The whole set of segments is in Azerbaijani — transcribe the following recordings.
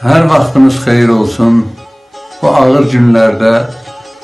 Hər vaxtınız xeyir olsun. Bu ağır günlərdə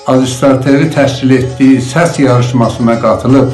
Azistar TV təşkil etdiyi səs yarışmasına qatılıb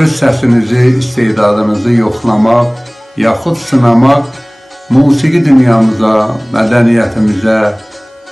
öz səsinizi, istedadınızı yoxlamaq, yaxud sınamaq musiqi dünyamıza, mədəniyyətimizə,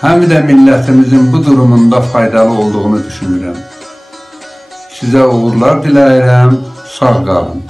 həm də millətimizin bu durumunda faydalı olduğunu düşünürəm. Sizə uğurlar diləyirəm, sağ qalın.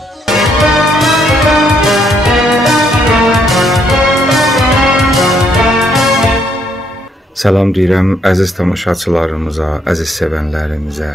Salam deyirəm əziz tamaşaçılarımıza, əziz sevənlərimizə.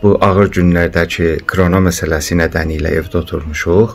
Bu ağır günlərdəki korona məsələsi nedənilə evdə oturmuşuq.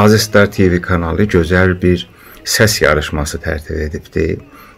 Azistar TV kanalı gözəl bir səs yarışması tərtib edibdi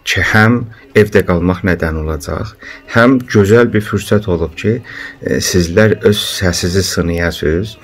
ki, həm evdə qalmaq nədən olacaq, həm gözəl bir fürsət olub ki, e, sizlər öz səsinizi sınayasınız,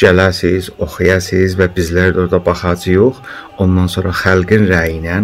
gələsiz, oxuyasınız və bizlər də orada baxacağıq. Ondan sonra xalqın rəyi ilə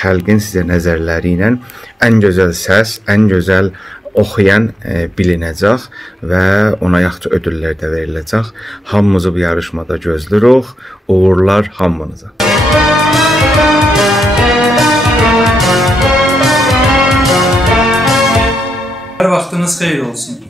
xalqın sizə nəzərləri ilə ən gözəl səs, ən gözəl oxuyan e, bilinəcək və ona yaxşı ödüllər də veriləcək. Hamımızı bu yarışmada gözləyirik. Uğurlar hamınıza. Hər vaxtınız xeyir olsun.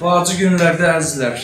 Bu acı günlərdə əzizlər,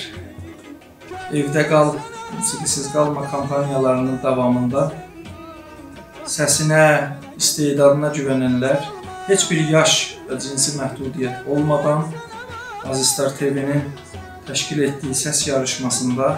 evdə qal, musiqisiz qalma kampaniyalarının davamında səsinə, istedadına güvənənlər heç bir yaş və cinsi məhdudiyyət olmadan Azistar TV-nin təşkil etdiyi səs yarışmasında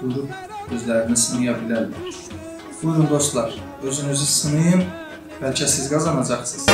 buyurub özlərini sınaya bilərlər. Buyurun dostlar, özünüzü sınayın, bəlkə siz qazanacaqsınız.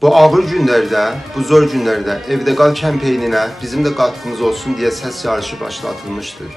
Bu ağır günlərdə, bu zor günlərdə evdə qal kempeyninə bizim də qatqımız olsun deyə səs yarışı başlatılmışdır.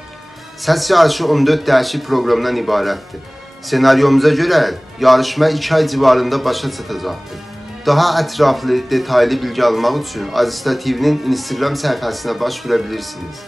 Səs yarışı 14 dəyişik proqramdan ibarətdir. Senaryomuza görə yarışma 2 ay civarında başa çatacaqdır. Daha ətraflı, detaylı bilgi almaq üçün Azizta TV-nin Instagram səhifəsinə baş vura bilirsiniz.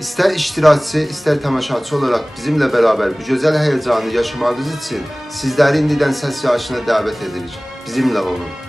İstər iştirakçı, istər tamaşaçı olaraq bizimlə bərabər bu gözəl həyəcanı yaşamağınız üçün sizləri indidən səs yarışına dəvət edirik. Bizimlə olun.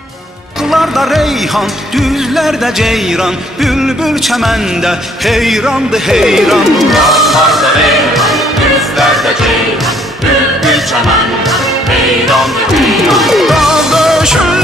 Bağlarda reyhan, düzlerde ceyran Bülbül çemende heyrandı heyran. Bağlarda reyhan, düzlerde ceyran Bülbül çemende heyrandı heyran. Dağda şöyle